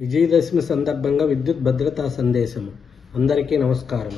విజయదశమి సందర్భంగా విద్యుత్ భద్రతా సందేశము. అందరికీ నమస్కారం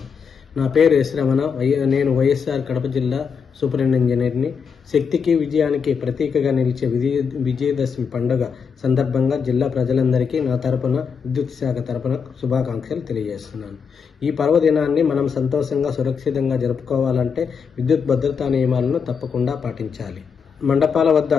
నా పేరు ఎస్ రమణ. వై నేను వైఎస్ఆర్ కడప జిల్లా సూపరింట్ ఇంజనీర్ని. శక్తికి విజయానికి ప్రతీకగా నిలిచే విజయ విజయదశమి పండుగ సందర్భంగా జిల్లా ప్రజలందరికీ నా తరపున విద్యుత్ శాఖ తరపున శుభాకాంక్షలు తెలియజేస్తున్నాను. ఈ పర్వదినాన్ని మనం సంతోషంగా సురక్షితంగా జరుపుకోవాలంటే విద్యుత్ భద్రతా నియమాలను తప్పకుండా పాటించాలి. మండపాల వద్ద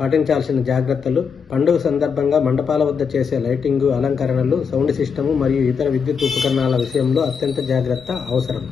పాటించాల్సిన జాగ్రత్తలు పండుగ సందర్భంగా మండపాల వద్ద చేసే లైటింగు అలంకరణలు సౌండ్ సిస్టము మరియు ఇతర విద్యుత్ ఉపకరణాల విషయంలో అత్యంత జాగ్రత్త అవసరం.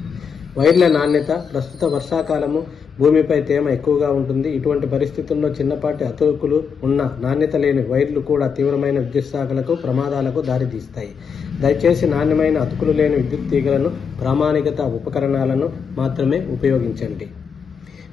వైర్ల నాణ్యత ప్రస్తుత వర్షాకాలము భూమిపై తేమ ఎక్కువగా ఉంటుంది. ఇటువంటి పరిస్థితుల్లో చిన్నపాటి అతుకులు ఉన్న నాణ్యత లేని వైర్లు కూడా తీవ్రమైన విద్యుత్ శాఖలకు ప్రమాదాలకు దారితీస్తాయి. దయచేసి నాణ్యమైన అతుకులు లేని విద్యుత్ తీగలను ప్రామాణికత ఉపకరణాలను మాత్రమే ఉపయోగించండి.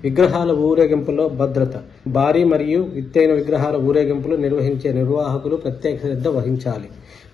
విగ్రహాల ఊరేగింపులో భద్రత. భారీ మరియు ఎత్తైన విగ్రహాల ఊరేగింపులు నిర్వహించే నిర్వాహకులు ప్రత్యేక శ్రద్ధ వహించాలి.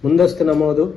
ముందస్తు నమోదు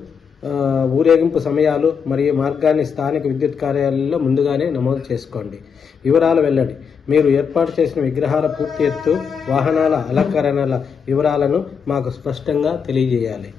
ఊరేగింపు సమయాలు మరియు మార్గాన్ని స్థానిక విద్యుత్ కార్యాలయాల్లో ముందుగానే నమోదు చేసుకోండి. వివరాలు వెళ్ళండి మీరు ఏర్పాటు చేసిన విగ్రహాల పూర్తి ఎత్తు వాహనాల అలంకరణల వివరాలను మాకు స్పష్టంగా తెలియజేయాలి.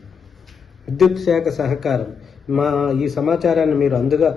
విద్యుత్ శాఖ సహకారం. మా ఈ సమాచారాన్ని మీరు అందుగా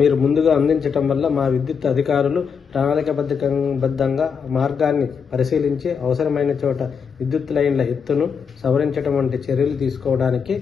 మీరు ముందుగా అందించటం వల్ల మా విద్యుత్ అధికారులు ప్రణాళికబద్ధంగా మార్గాన్ని పరిశీలించి అవసరమైన చోట విద్యుత్ లైన్ల ఎత్తును సవరించడం వంటి చర్యలు తీసుకోవడానికి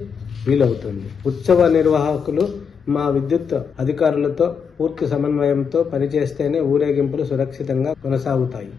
వీలవుతుంది. ఉత్సవ నిర్వాహకులు మా విద్యుత్ అధికారులతో పూర్తి సమన్వయంతో పనిచేస్తేనే ఊరేగింపులు సురక్షితంగా కొనసాగుతాయి.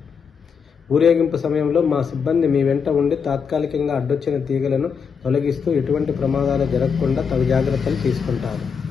ఊరేగింపు సమయంలో మా సిబ్బంది మీ వెంట ఉండి తాత్కాలికంగా అడ్డొచ్చిన తీగలను తొలగిస్తూ ఎటువంటి ప్రమాదాలు జరగకుండా తగు జాగ్రత్తలు తీసుకుంటారు.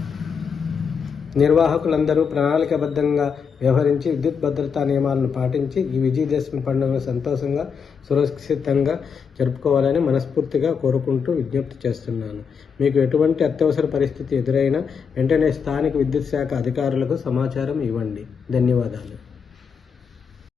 నిర్వాహకులందరూ ప్రణాళికబద్ధంగా వ్యవహరించి విద్యుత్ భద్రతా నియమాలను పాటించి ఈ విజయదశమి పండుగను సంతోషంగా సురక్షితంగా జరుపుకోవాలని మనస్ఫూర్తిగా కోరుకుంటూ విజ్ఞప్తి చేస్తున్నాను. మీకు ఎటువంటి అత్యవసర పరిస్థితి ఎదురైనా వెంటనే స్థానిక విద్యుత్ శాఖ అధికారులకు సమాచారం ఇవ్వండి. ధన్యవాదాలు.